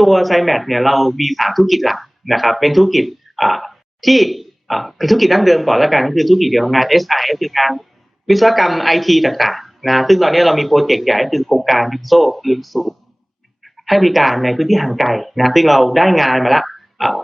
ตัวไซแมทเนี่ยเรามีสามธุรกิจหลักนะครับ เป็นธุรกิจที่เป็นธุรกิจดั้งเดิมก่อนแล้วกันก็คือธุรกิจเกี่ยวกับงาน SI ก็คืองานวิศวกรรมไอทีต่างๆนะซึ่งตอนนี้เรามีโปรเจกต์ใหญ่คือโครงการยูโซคืนสู่ให้บริการในพื้นที่ห่างไกลนะซึ่งเราได้งานมาแล้วอ่า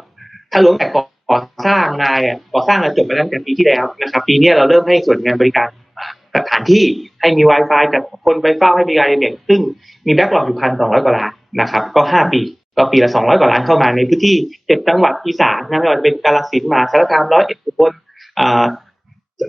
ถ้ารวมแต่ก่อสร้างงานเนี่ยก่อสร้างเราจบไปแล้วตั้งแต่ปีที่แล้วนะครับปีนี้เราเริ่มให้ส่วนงานบริการอ่าสถานที่ให้มี Wi-Fi จัดคนไปเฝ้าให้บริการเน็ตซึ่งมีแบ็กหลอกอยู่พันสองร้อยกว่าล้านนะครับ ก็ห้าปี ก็ปีละสองร้อยกว่าล้านเข้ามาในพื้นที่เจ็ดจังหวัดอีสานนะไม่ว่าจะเป็นกาฬสินธุ์มหาสารคามร้อยเอ็ดอุบลอ่า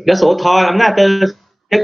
ยโสธรอำนาจเจริญ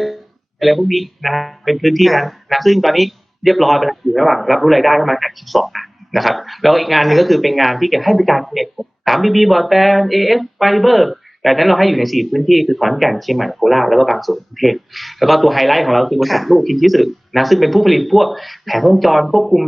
อะไรพวกนี้นะเป็นพื้นที่นั้นนะซึ่งตอนนี้เรียบร้อยไปแล้วอยู่ระหว่างรับรู้รายได้เข้ามาจากสิบสองนะครับแล้วอีกงานหนึงก็คือเป็นงานที่เกี่ยวให้บริการเน็ตสามบีบีบอร์ดแบนเอเอสไฟเบอร์แต่นั้นเราให้อยู่ในสี่พื้นที่คือขอนแก่นเชียงใหม่โคราชแล้วก็บางส่วนกรุงเทพแล้วก็ตัวไฮไลท์ของเราคือบริษัทลูกคินชิสึนะซึ่งเป็นผู้ผลิตพวกแผงวงจรควบคุม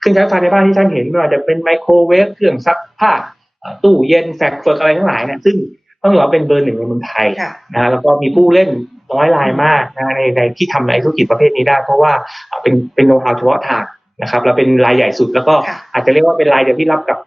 เครื่องใช้ไฟฟ้าในบ้านที่ท่านเห็นไม่ว่าจะเป็นไมโครเวฟเครื่องซักผ้าเอ่อตู้เย็นแฟกเฟิร์กอะไรทั้งหลายเนี่ยซึ่งต้องบอกว่าเป็นเบอร์หนึ่งในเมืองไทยค่ะนะแล้วก็มีผู้เล่นน้อยรายมากนะในในที่ทำในธุรกิจประเภทนี้ได้ เพราะว่าเอ่อเป็นเป็นโน้ตฮาวเฉพาะทางนะครับเราเป็นรายใหญ่สุดแล้วก็ค่ะอาจจะเรียกว่าเป็นรายเดียวที่รับกับ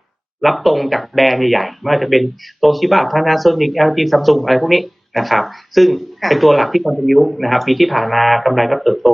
รับตรงจากแบรนด์ใหญ่ๆไม่ว่าจะเป็นโตชิบะพานาโซนิกเอลจีซัมซุงอะไรพวกนี้นะครับ ซึ่งค่ะเป็นตัวหลักที่คอนตินิวนะครับปีที่ผ่านมากำไรก็เติบโต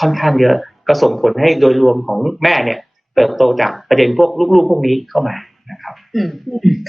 ค่อนข้างเยอะ ก็ส่งผลให้โดยรวมของแม่เนี่ย เติบโตจากประเด็นพวกลูกๆพวกนี้เข้ามานะครับอืม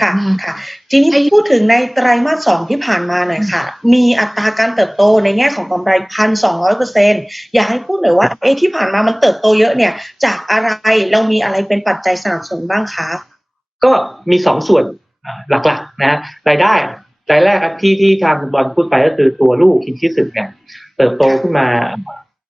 ค่ะค่ะ ทีนี้พูดถึงในไตรมาสสองที่ผ่านมาหน่อยค่ะ มีอัตราการเติบโตในแง่ของกำไรพันสองร้อยเปอร์เซ็นอยากให้พูดหน่อยว่าเอ๊ะที่ผ่านมามันเติบโตเยอะเนี่ย จากอะไรเรามีอะไรเป็นปัจจัยสนับสนุนบ้างคะก็มีสองส่วนอ่าหลักๆนะฮะรายได้รายแรกครับที่ที่ทางคุณบอลพูดไปก็คือตัวลูกคินชิสึเนี่ยเติบโตขึ้นมา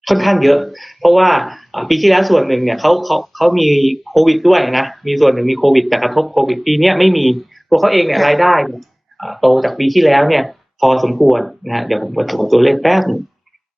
ค่อนข้างเยอะ เพราะว่าอ่า ปีที่แล้วส่วนหนึ่งเนี่ยเขาเขาเขามีโควิดด้วยนะมีส่วนหนึ่งมีโควิดแต่กระทบโควิดปีเนี้ยไม่มีตัวเขาเองเนี่ยค่ะรายได้เนี่ยอ่าโตจากปีที่แล้วเนี่ยพอสมควรนะฮะเดี๋ยวผมเปิดตัวเลขแป๊บหนึง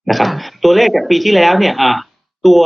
นะครับ ตัวเลขจากปีที่แล้วเนี่ยอ่าตัว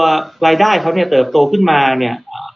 รายได้เขาเนี่ยเติบโตขึ้นมาเนี่ยอ่า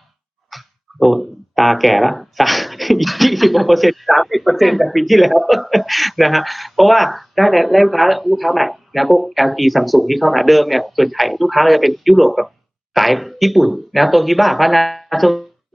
โตตาแก่ละสามยี่สิบเปอร์เซ็นต์สามสิบเปอร์เซ็นต์จากปีที่แล้วนะฮะเพราะว่าได้แต่ลูกค้าลูกค้าใหม่นะพวก LG Samsung ที่เข้ามาเดิมเนี่ยส่วนใหญ่ลูกค้าเราจะเป็นยุโรปกับ สายญี่ปุ่นนะโตชิบ้าพานาโซ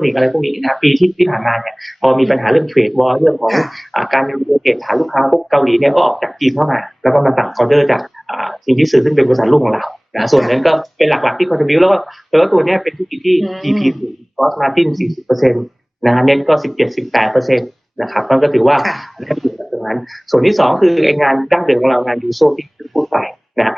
นิกอะไรพวกนี้นะปีที่ที่ผ่านมาเนี่ยพอมีปัญหาเรื่องเทรดวอร์เรื่องของค่ะอ่าการเรียนเกตฐานลูกค้าพวกเกาหลีเนี่ยก็ออกจากจีนเข้ามา แล้วก็มาสั่งออเดอร์จากอ่าสิ่งที่ซื้อซึ่งเป็นบริษัทลูกของเรานะส่วนนั้นก็เป็นหลักๆที่คอนทริบิวแล้วก็แล้วตัวเนี้ยเป็นธุรกิจที่อืม GP สูง gross margin 40เปอร์เซ็นต์นะเน็ตก็ 17 18เปอร์เซ็นต์นะครับมันก็ถือว่าค่ะได้อยู่กับตรงนั้น ส่วนที่สองคือไองานดั้งเดิมของเรางานยูโซที่พูดไปนะ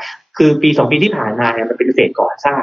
คือปีสองปีที่ผ่านมาเนี่ยมันเป็นเกษตรก่อสร้าง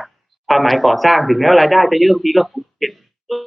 ความหมายก่อสร้างถึงแม้ว่ารายได้จะเยอะบางทีก็เจ็ด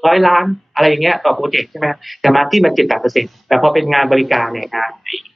ร้อยล้านอะไรอย่างเงี้ยต่อโปรเจกต์ใช่ไหมแต่มาที่มันเจ็ดแปดเปอร์เซ็นต์แต่พอเป็นงานบริการเนี่ยงาน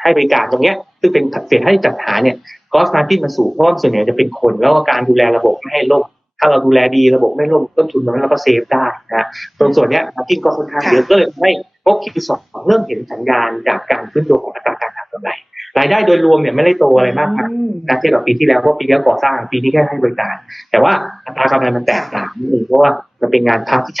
ให้บริการตรงเนี้ยซึ่งเป็นเศษให้จัดหาเนี่ยกอสมาร์จิ้นมันสูงเพราะว่าส่วนใหญ่จะเป็นคน แล้วก็การดูแลระบบไม่ให้ล่มถ้าเราดูแลดีระบบไม่ล่มต้นทุนตรงนั้นเราก็เซฟได้นะตรงส่วนเนี้ยมาร์จิ้นก็ค่อนข้างเยอะก็เลยทำให้พวกคิวสองเริ่มเห็นสัญญาณจากการขึ้นตัวของอัตราการทำกำไร รายได้โดยรวมเนี่ยไม่ได้โตอะไรมากมายอืมนะเทียบกับปีที่แล้วเพราะปีที่แล้วก่อสร้างปีนี้แค่ให้บริการ แต่ว่าอัตรากำไรมันแตกต่างนิดนึงเพราะว่ามันเป็นงานพาร์ทที่ใ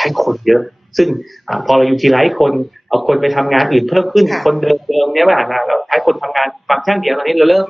ช้คนเยอะ ซึ่งอาพอเรายูทิไลซ์คนเอาคนไปทำงานอื่นเพิ่มขึ้นค่ะคนเดิมเดิมๆเนี่ยว่าเราใช้คนทำงานฟังก์ชันเดียวตอนนี้เราเริ่ม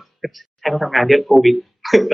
ใช้คนทำงานเยอะโควิด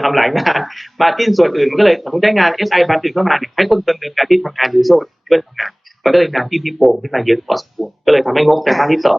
ทำหลายงาน มาจิ้นส่วนอื่นมันก็เลยสมมติได้งาน SI บันอื่นเข้ามาเนี่ยให้คนเดิมเดิมการที่ทำงานยูโซเพื่อนทำงาน มันก็เลยงานที่ที่โป่งขึ้นมาเยอะพอสมควรก็เลยทำให้งบไตรมาสที่สอง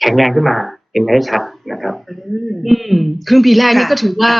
แข็งแรงขึ้นมา เห็นได้ชัดนะครับอืมอืมครึ่งปีแรกนี่ค่ะก็ถือว่า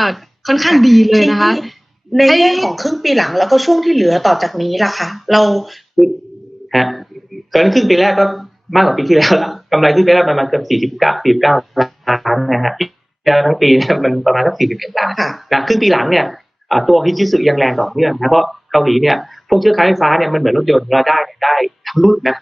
ค่อนข้างดีเลยนะคะทีในแง่ของครึ่งปีหลังแล้วก็ช่วงที่เหลือต่อจากนี้ล่ะคะเราฮะตอนนั้นครึ่งปีแรกก็มากกว่าปีที่แล้วละกำไรครึ่งปีแรกประมาณเกือบสี่สิบเก้าสี่สิบเก้าล้านนะฮะปีที่แล้วทั้งปีเนี่ยมันประมาณสักสี่สิบเอ็ดล้านค่ะนะครึ่งปีหลังเนี่ยอ่าตัวฮิจิสึยังแรงต่อเนื่องนะเพราะเกาหลีเนี่ยพวกเชื้อคายไฟฟ้าเนี่ยมันเหมือนรถยนต์เราได้เนี่ยได้ทั้งรุ่นนะ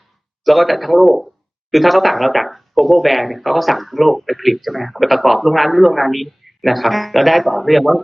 แล้วก็จะทั้งโลกคือถ้าเขาสั่งเราจาก โกลบอลแบรนด์เนี่ยเขาก็สั่งทั้งโลกไปผลิตใช่ไหมเอาไปประกอบโรงงานโรงงานนี้นะครับค่ะแล้วได้ต่อเนื่องว่า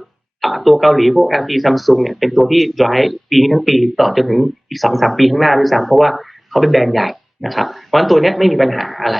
อ่าตัวเกาหลีพวก LG Samsung เนี่ยเป็นตัวที่ drive ปีนี้ทั้งปีต่อจนถึงอีกสองสามปีข้างหน้าด้วยซ้ำเพราะว่าเขาเป็นแบรนด์ใหญ่นะครับเพราะฉะนั้นตัวเนี้ยไม่มีปัญหาอะไร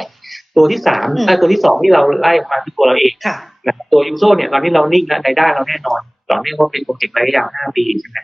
ตัวที่สามอืมเอ้ยตัวที่สองที่เราไล่ออกมาคือตัวเราเองค่ะนะครับตัวยูโซเนี่ยตอนนี้เรานิ่งแล้วรายได้เราแน่นอนต่อเนื่องว่าเป็นโปรเจกต์ระยะยาวห้าปีใช่ไหม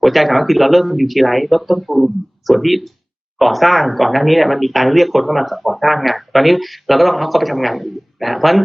หัวใจสำคัญคือเราเริ่มยูทิไลซ์ลดต้นทุนส่วนที่ ก่อสร้างก่อนหน้านี้เนี่ยมันมีการเรียกคนเข้ามาก่อสร้างงาน ตอนนี้เราก็ต้องเอาเขาไปทำงานอื่นนะเพราะฉะนั้น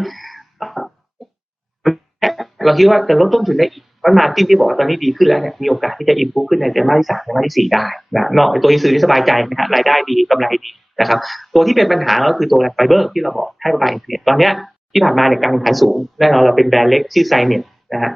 เอ่อเราคิดว่าจะลดต้นทุนได้อีกมันมาจิ้นที่บอกว่าตอนนี้ดีขึ้นแล้วเนี่ยมีโอกาสที่จะอินพุขึ้นในไตรมาสที่สามไตรมาสที่สี่ได้นะนอกตัวอินซื้อที่สบายใจนะฮะรายได้ดีกำไรดีนะครับ ตัวที่เป็นปัญหาก็คือตัวไฟเบอร์ที่เราบอกให้ประกันอินเทอร์เน็ตตอนเนี้ยที่ผ่านมาเนี่ยการแข่งขันสูงแน่นอนเราเป็นแบรนด์เล็กชื่อไซเน็ตนะฮะ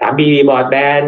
สามบีบอร์ดแบน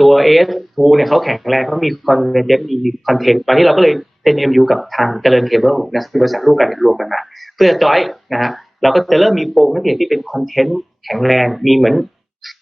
ตัวเอสทูเนี่ยเขาแข็งแรงเขามีคอนเทนต์มีคอนเทนต์ตอนนี้เราก็เลยเซ็นเอ็มยูกับทางเจริญเคเบิลนะคือบริษัทลูกกันรวมกันมาเพื่อจอยนะฮะเราก็จะเริ่มมีโปรแพ็กเกจที่เป็นคอนเทนต์แข็งแรงมีเหมือน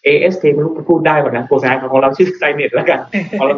ASK ไม่รู้พูดได้ป่ะนะโฆษณาของเราชื่อไซเน็ตแล้วกันของเรา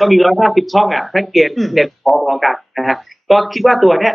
ก็มีร้อยห้าสิบช่องอะแพ็กเกจเน็ตพอๆกันนะฮะก็คิดว่าตัวเนี้ย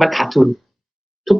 มันขาดทุน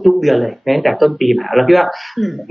ทุกๆเดือนเลยแม้แต่ต้นปีมาเราคิดว่า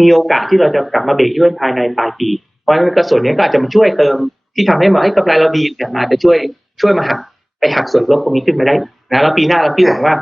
มีโอกาสที่เราจะกลับมาเบรกย่นภายในปลายปี เพราะฉะนั้นก็ส่วนนี้ก็อาจจะมาช่วยเติม ที่ทำให้มาให้กำไรเราดีเนี่ยมาจะช่วยช่วยมาหักไปหักส่วนลบตรงนี้ขึ้นมาได้นะแล้วปีหน้าเราพี่หวังว่า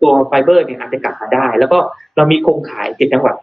ตัวไฟเบอร์เนี่ยอาจจะกลับมาได้ แล้วก็เรามีโครงข่ายเจ็ดจังหวัด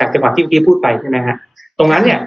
กับจังหวัดที่เมื่อกี้พูดไปใช่ไหมฮะตรงนั้นเนี่ย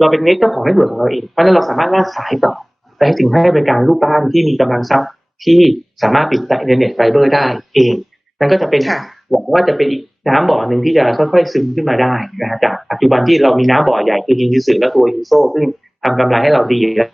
เราเป็นเน็ตเจ้าของในส่วนของเราเองเพราะฉะนั้นเราสามารถลากสายต่อไปให้ถึงให้บริการลูกบ้านที่มีกำลังทรัพย์ที่สามารถปิดอินเทอร์เน็ตไฟเบอร์ได้เอง นั่นก็จะเป็นหวังว่าจะเป็นอีกน้ำบ่อหนึ่งที่จะค่อยๆซึมขึ้นมาได้นะฮะจากปัจจุบันที่เรามีน้ำบ่อใหญ่คือฮินจิสึและตัวฮิโซซึ่ง ทำกำไรให้เราดีแล้ว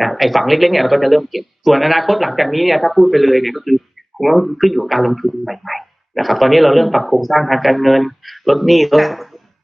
นะไอ้ฝั่งเล็กๆเนี่ยเราก็จะเริ่มเก็บ ส่วนอนาคตหลังจากนี้เนี่ยถ้าพูดไปเลยเนี่ยก็คือคงต้องขึ้นอยู่กับการลงทุนใหม่ๆนะครับ ตอนนี้เราเริ่มปรับโครงสร้างทางการเงิน ลดหนี้ลด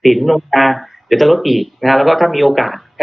สินลงมาเดี๋ยวจะลดอีกนะแล้วก็ถ้ามีโอกาสเ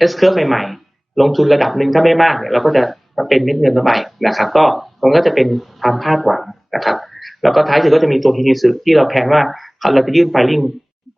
อสเคิร์ใหม่ๆ ลงทุนระดับหนึ่งถ้าไม่มากเนี่ยเราก็จะเป็นเม็ดเงินใหม่นะครับ ก็ตรงก็จะเป็นความคาดหวังนะครับ แล้วก็ท้ายสุดก็จะมีตัวทีนีสึที่เราแพนว่าเราจะยื่นไฟลิ่ง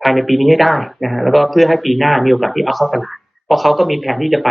ภายในปีนี้ให้ได้นะฮะแล้วก็เพื่อให้ปีหน้ามีโอกาสที่เอาเข้าตลาด ราะเขาก็มีแผนที่จะไป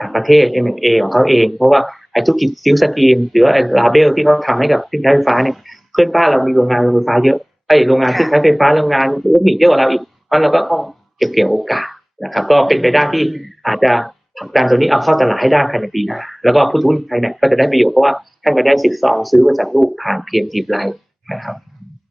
ต่างประเทศ M&A ของเขาเอง เพราะว่าไอ้ธุรกิจซิลสตีมหรือว่าไอ้ลาเบลที่เขาทำให้กับเครื่องใช้ไฟฟ้าเนี่ยเพื่อนบ้านเรามีโรงงานโรงไฟฟ้าเยอะไอ้โรงงานเครื่องใช้ไฟฟ้าโรงงานเล็กเยอะกว่าเราอีกเพราะเราก็ต้องเก็บเกี่ยวโอกาสนะครับ ก็เป็นไปได้ที่อาจจะผลักดันตัวนี้เอาเข้าตลาดให้ได้ภายในปีหน้าแล้วก็ผู้ทุนไทยเนี่ยก็จะได้ประโยชน์เพราะว่าท่านก็ได้สิทธิ์ซองซื้อบริษัทลูกผ่านเพียงจีไลน์นะครับ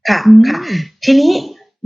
ค่ะค่ะ ทีนี้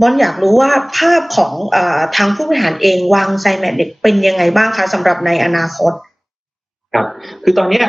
บอลอยากรู้ว่าภาพของอทางผู้บริหารเองวางไซแมทเด็กเป็นยังไงบ้างคะสำหรับในอนาคต ครับ คือตอนเนี้ย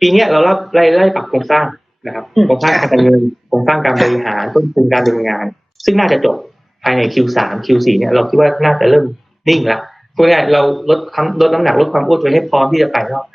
ปีนี้เราไล่ไล่ปรับโครงสร้างนะครับโครงสร้างการเงินโครงสร้างการบริหารต้นทุนการดำเนินงาน ซึ่งน่าจะจบภายใน Q3 Q4 เนี่ยเราคิดว่าน่าจะเริ่มนิ่งละพูดง่ายเราลดลดน้ำหนักลดความอ้วนไว้ให้พร้อมที่จะไปรอบ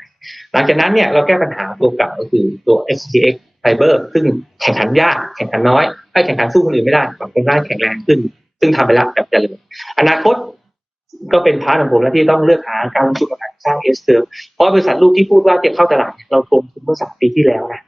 หลังจากนั้นเนี่ยเราแก้ปัญหาตัวเก่าก็คือตัว XTX Fiber ซึ่งแข่งขันยากแข่งขันน้อยให้แข่งขันสู้คนอื่นไม่ได้ปรับโครงสร้างแข็งแรงขึ้น ซึ่งทำไปแล้วแบบเจริญอนาคตก็เป็นพาร์ทของผมแล้วที่ต้องเลือกหาการลงทุนกับกาสร้างเอสเตอร์เพราะบริษัทลูกที่พูดว่าเก็บเข้าตลาดเราลงทุนเมื่อสามปีที่แล้วนะ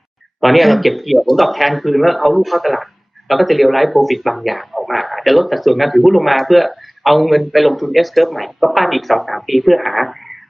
ตอนนี้เราเก็บเกี่ยวผลตอบแทนคืนแล้วเอาลูกเข้าตลาดเราก็จะเรียวไลฟ์โปรฟิตบางอย่างออกมาอาจจะลดสัดส่วนการถือหุ้นลงมาเพื่อเอาเงินไปลงทุนเอสเคิร์ฟใหม่ก็ปั้นอีกสองสามปีเพื่อหา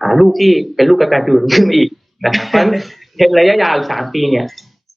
หาลูกที่เป็นลูกกระจายจุนขึ้นมาอีกนะครับเพราะฉะนั้นในระยะยาวสามปีเนี่ย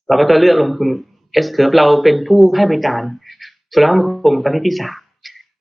เราก็จะเลือกลงทุนเอสเคิร์ฟเราเป็นผู้ให้บริการธุรกิจกลุ่มประเภทที่สาม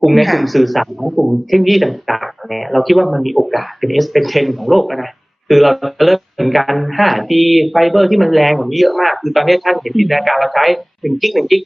กลุ่มในกลุ่มสื่อสารของกลุ่มเทคโนโลยีต่างๆเนี่ยเราคิดว่ามันมีโอกาสเป็นเอสเป็นเทนของโลกนะคือเราเริ่มเห็นการ 5G ไฟเบอร์ที่มันแรงกว่านี้เยอะมาก คือตอนนี้ท่านเห็นจินตนาการเราใช้หนึ่งกิกหนึ่งกิก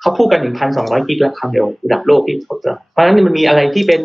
เขาพูดกันหนึ่งพันสองร้อยกิกแล้วความเร็วระดับโลกที่เขาเจอเพราะฉะนั้นมันมีอะไรที่เป็น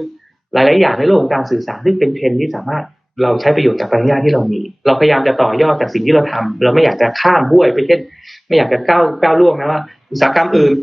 หลาย ๆ อย่างในโลกของการสื่อสารซึ่งเป็นเทรนที่สามารถ เราใช้ประโยชน์จากปัญญาที่เรามี เราพยายามจะต่อยอดจากสิ่งที่เราทำเราไม่อยากจะข้ามห้วยไปเช่น ไม่อยากจะก้าวก้าวล่วงนะว่าอุตสาหกรรมอื่น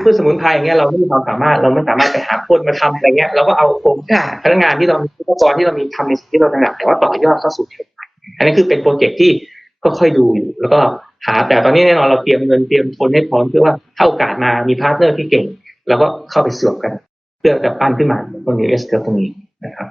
เพื่อสมุนไพรอย่างเงี้ยเราไม่มีความสามารถเราไม่สามารถไปหาคนมาทำอะไรเงี้ยเราก็เอาโครงพนักงานที่เรามีอุปกรณ์ที่เรามีทำในสิ่งที่เราถนัดแต่ว่าต่อยอดเข้าสู่เทรนอันนี้คือเป็นโปรเจกต์ที่ก็ค่อยดูอยู่ แล้วก็หาแต่ตอนนี้แน่นอนเราเตรียมเงินเตรียมทุนให้พร้อมเพื่อว่าถ้าโอกาสมามีพาร์ทเนอร์ที่เก่งเราก็เข้าไปสวมกัน เพื่อจะปั้นขึ้นมาตรงนี้เอสเกิร์ตรงนี้นะครับ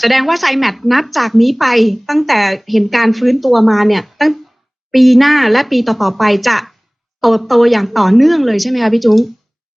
แสดงว่าไซแมทนับจากนี้ไปตั้งแต่เห็นการฟื้นตัวมาเนี่ย ตั้งปีหน้าและปีต่อๆไปจะโตโตอย่างต่อเนื่องเลยใช่ไหมคะพี่จุ้ง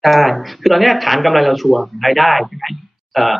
ใช่คือตอนนี้ฐานกำไรเราชัวร์รายได้ใช่ไหมเอ่อ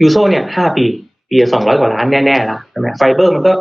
ยูโซเนี่ยห้าปี ปีสองร้อยกว่าล้านแน่ๆแล้วใช่ไหมไฟเบอร์มันก็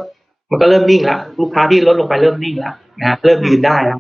มันก็เริ่มนิ่งแล้วลูกค้าที่ลดลงไปเริ่มนิ่งแล้วนะฮะเริ่มยืนได้แล้ว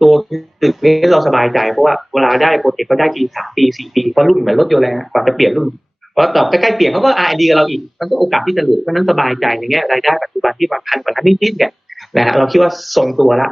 ตัวตึกนี้เราสบายใจเพราะว่าเวลาได้โปรเจกต์ก็ได้ทีสามปีสี่ปีเพราะรุ่นเหมือนรถยนต์เลยกว่าจะเปลี่ยนรุ่นเพราต่อใกล้ๆเปลี่ยนเขาก็ R&D กับเราอีก มันก็โอกาสที่จะหลุดเพราะนั้นสบายใจในแง่รายได้ปัจจุบันที่มันพันกว่าล้นนิดๆเนี่ยนะฮะเราคิดว่าทรงตัวละ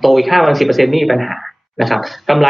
โตอีกห้าวันสิบเปอร์เซ็นต์ไม่มีปัญหานะครับกำไร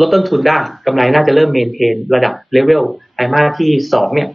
ลดต้นทุนได้กำไรน่าจะเริ่มเมนเทนระดับเลเวลไตรมาสที่สองเนี่ย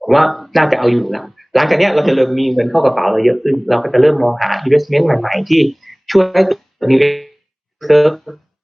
ผมว่าน่าจะเอาอยู่แล้วหลังจากนี้เราจะเริ่มมีเงินเข้ากระเป๋าเราเยอะขึ้น เราก็จะเริ่มมองหา investment ใหม่ ๆ ที่ช่วยให้ตัวนี้เคิร์ฟ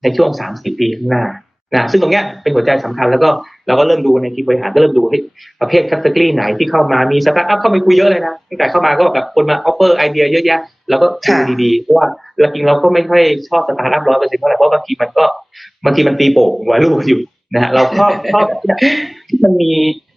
ในช่วงสามสี่ปีข้างหน้า นะซึ่งตรงเนี้ยเป็นหัวใจสำคัญแล้วก็เราก็เริ่มดูในทีมบริหารก็เริ่มดูให้ประเภทคัตเตอร์ไหนที่เข้ามามีสตาร์ทอัพเข้ามาคุยเยอะเลยนะตั้งแต่เข้ามาก็แบบคนมาออฟเฟอร์ไอเดียเยอะแยะแล้วก็ดูดีๆเพราะว่าจริงเราก็ไม่ค่อยชอบสตาร์ทอัพร้อยเปอร์เซ็นต์เท่าไหร่เพราะบางทีมันก็บางทีมันตีโป่งวาลูอยู่นะฮะเราชอบชอบที่มันมี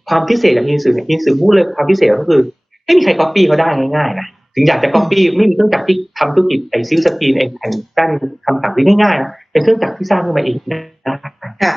ความพิเศษอย่างยินสื่อเนี่ยยินสื่อพูดเลยความพิเศษก็คือไม่มีใครก๊อปปี้เขาได้ง่ายๆนะถึงอยากจะก๊อปปี้ไม่มีเครื่องจักรที่ทำธุรกิจไอซิลสกรีนไอแผ่นกั้นคำสั่งที่ง่ายๆนะเป็นเครื่องจักรที่สร้างขึ้นมาเองนะ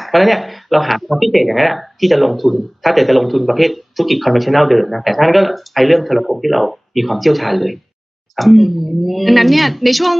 เพราะฉะนั้นเนี่ยเราหาความพิเศษอย่างนั้นที่จะลงทุน ถ้าเกิดจะลงทุนประเภทธุรกิจคอนเวนชั่นแนลเดิมนะแต่ท่านก็ไอเรื่องโทรคมที่เรามีความเชี่ยวชาญเลยดังนั้นเนี่ยในช่วง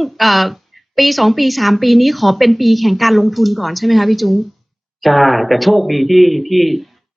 ปีสองปีสามปีนี้ขอเป็นปีแข่งการลงทุนก่อนใช่ไหมคะพี่จุ้งใช่แต่โชคดีที่ที่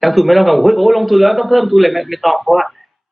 นักทุนไม่ต้องกังวลโอ้ลงทุนแล้วต้องเพิ่มทุนเลยไม่ไม่ต้องเพราะว่า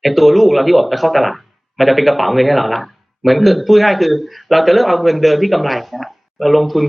ไอตัวลูกเราที่ออกจะเข้าตลาด มันจะเป็นกระเป๋าเงินให้เราละเหมือนพูดง่ายคือ เราจะเลือกเอาเงินเดิมที่กำไรนะเราลงทุน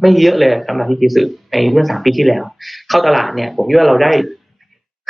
ไม่เยอะเลยสำหรับที่จีสึในเมื่อสามปีที่แล้ว เข้าตลาดเนี่ย ผมคิดว่าเราได้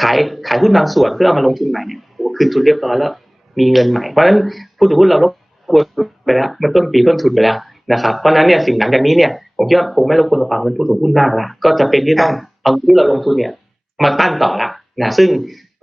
ขายขายหุ้นบางส่วนเพื่อเอามาลงทุนใหม่เนี่ยโอ้คืนทุนเรียบร้อยแล้ว มีเงินใหม่เพราะฉะนั้นผู้ถือหุ้นเราลดควรไปแล้วมันต้นปีต้นทุนไปแล้วนะครับเพราะนั้นเนี่ยสิ่งหลังจากนี้เนี่ยผมคิดว่าคงไม่รบกวนกระเป๋าเงินผู้ถือหุ้นมากละก็จะเป็นที่ต้องเอาที่เราลงทุนเนี่ย มาตั้นต่อละนะซึ่ง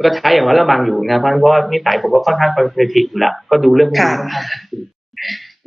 ก็ใช้อย่างว่าระบังอยู่นะเพราะว่านิสัยผมก็ค่อนข้างคอนเทนต์อยู่แล้วก็ดูเรื่องนี้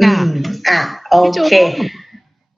อ่าอ่าโอเค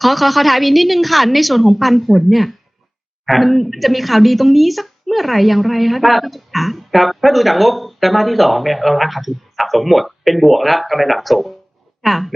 ขอขอขอถามอีกนิดนึงค่ะ ในส่วนของปันผลเนี่ย มันจะมีข่าวดีตรงนี้สักเมื่อไหร่อย่างไรคะพี่จุ๊ครับถ้าดูจากงบไตรมาสที่สองเนี่ยเราขาดทุนสะสมหมดเป็นบวกแล้วกำไรสะสม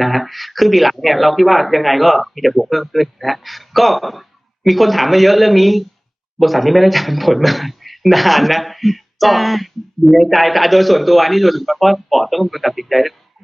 นะฮะคือปีหลังเนี่ยเราคิดว่ายังไงก็มีแต่บวกเพิ่มขึ้นนะฮะก็มีคนถามมาเยอะเรื่องนี้ บริษัทนี้ไม่ได้จ่ายผลมานานนะก็อยู่ในใจแต่โดยส่วนตัวนี่โดยส่วนตัวเพราะบอร์ดต้องตัดสินใจ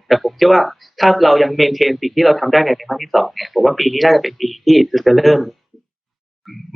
แต่ผมเชื่อว่าถ้าเรายังเมนเทนสิ่งที่เราทำได้ในไตรมาสที่สองเนี่ยผมว่าปีนี้น่าจะเป็นปีที่จะเริ่ม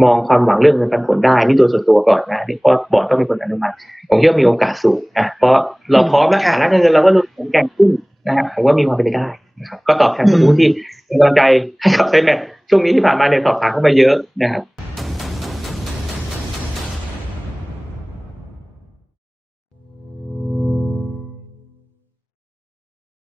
มองความหวังเรื่องเงินปันผลได้นี่โดยส่วนตัวก่อนนะนี่เพราะบอร์ดต้องมีคนอนุมัติผมเชื่อมีโอกาสสูงนะเพราะเราพร้อมแล้วฐานะเงินเราก็ลงแข็งแกร่งขึ้นนะฮะผมว่ามีความเป็นไปได้นะครับก็ตอบแทนผู้รู้ที่เป็นกำลังใจให้กับไซแมทช่วงนี้ที่ผ่านมาเนี่ยสอบถามเข้ามาเยอะนะครับ